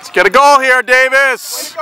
Let's get a goal here, Davis.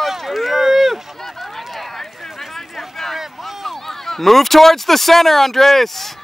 Move towards the center, Andres.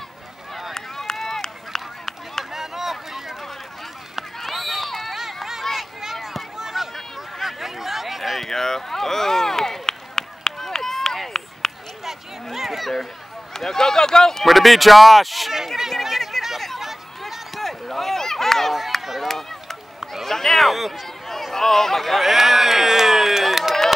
There you go. Oh. There. Go, go, go, go! Where to be, Josh? Cut it off. Cut it off. Cut it off. Shot now!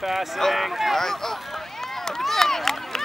Nice. Nice passing. Nice. Oh.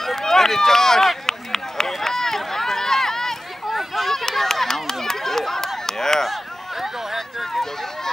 Get oh. it, Josh. Townsend. Get. Yeah.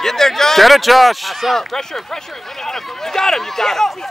Get there, Josh. Get it, Josh. Pass up. Pressure him, pressure him. You got him, you got him.